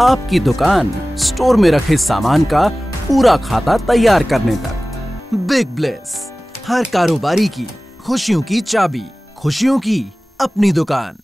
आपकी दुकान स्टोर में रखे सामान का पूरा खाता तैयार करने तक। बिग ब्लेस, हर कारोबारी की खुशियों की चाबी, खुशियों की अपनी दुकान।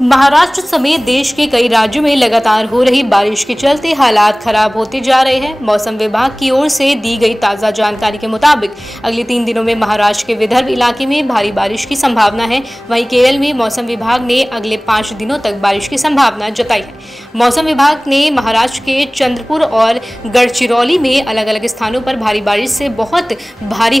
महाराष्ट्र समेत देश के कई राज्यों में लगातार हो रही बारिश के चलते हालात खराब होते जा रहे हैं। मौसम विभाग की ओर से दी गई ताज़ा जानकारी के मुताबिक अगले तीन दिनों में महाराष्ट्र के विदर्भ इलाके में भारी बारिश की संभावना है। वहीं केरल में मौसम विभाग ने अगले पाँच दिनों तक बारिश की संभावना जताई है। मौसम विभाग ने महाराष्ट्र के चंद्रपुर और गढ़चिरौली में अलग अलग स्थानों पर भारी बारिश से बहुत भारी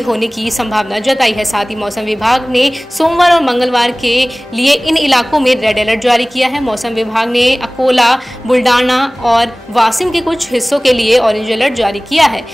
होने की संभावना जताई है। साथ ही मौसम विभाग ने सोमवार और मंगलवार के लिए इन इलाकों में रेड अलर्ट जारी किया है। मौसम विभाग ने अकोला बुल्डाना और वासिम के कुछ हिस्सों के लिए ऑरेंज अलर्ट जारी किया है।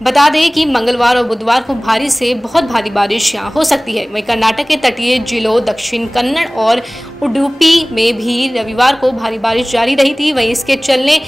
बता दें कि मंगलवार और बुधवार को भारी से बहुत भारी बारिश यहाँ हो सकती है। वहीं कर्नाटक के तटीय जिलों, दक्षिण कन्नड़ और उडुपी में भी रविवार को भारी बारिश जारी रही थी। वहीं इसके चलने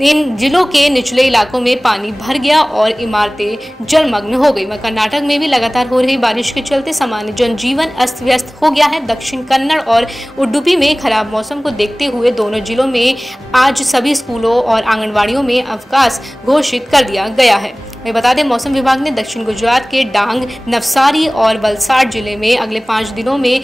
इन जिलों के निचले इलाकों में पानी भर गया और इमारतें जलमग्न हो गई। वहीं कर्नाटक में भी लगातार हो रही बारिश के चलते सामान्य जनजीवन अस्त व्यस्त हो गया है। दक्षिण कन्नड़ और उडुपी में खराब मौसम को देखते हुए दोनों जिलों में आज सभी स्कूलों और आंगनबाड़ियों में अवकाश घोषित कर दिया गया है। मैं बता दें, मौसम विभाग ने दक्षिण गुजरात के डांग, नवसारी और वलसाड ज़िले में अगले पाँच दिनों में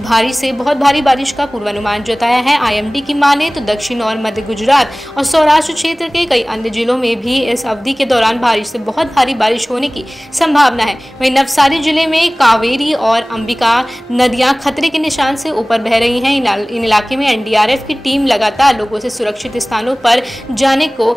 भारी से बहुत भारी बारिश का पूर्वानुमान जताया है। आईएमडी की माने तो दक्षिण और मध्य गुजरात और सौराष्ट्र क्षेत्र के कई अन्य जिलों में भी इस अवधि के दौरान बारिश से बहुत भारी बारिश होने की संभावना है। वहीं नवसारी ज़िले में कावेरी और अंबिका नदियाँ खतरे के निशान से ऊपर बह रही हैं। इन इलाके में एनडीआरएफ की टीम लगातार लोगों से सुरक्षित स्थानों पर जाने को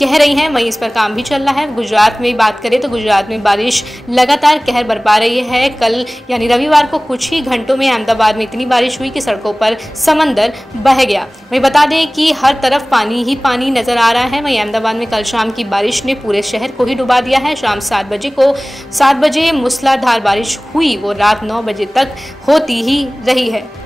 कह रही हैं, वहीं इस पर काम भी चल रहा है। गुजरात में बात करें तो गुजरात में बारिश लगातार कहर बरपा रही है। कल, यानी रविवार को कुछ ही घंटों में अहमदाबाद में इतनी बारिश हुई कि सड़कों पर समंदर बह गया। वहीं बता दें कि हर तरफ़ पानी ही पानी नज़र आ रहा है। वहीं अहमदाबाद में कल शाम की बारिश ने पूरे शहर को ही डुबा दिया है। शाम सात बजे को, सात बजे मूसलाधार बारिश हुई वो रात नौ बजे तक होती ही रही है।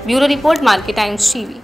Bureau report, market times TV.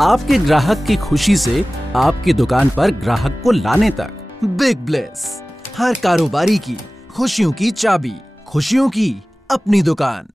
आपके ग्राहक की खुशी से आपकी दुकान पर ग्राहक को लाने तक। बिग ब्लेस हर कारोबारी की खुशियों की चाबी, खुशियों की अपनी दुकान।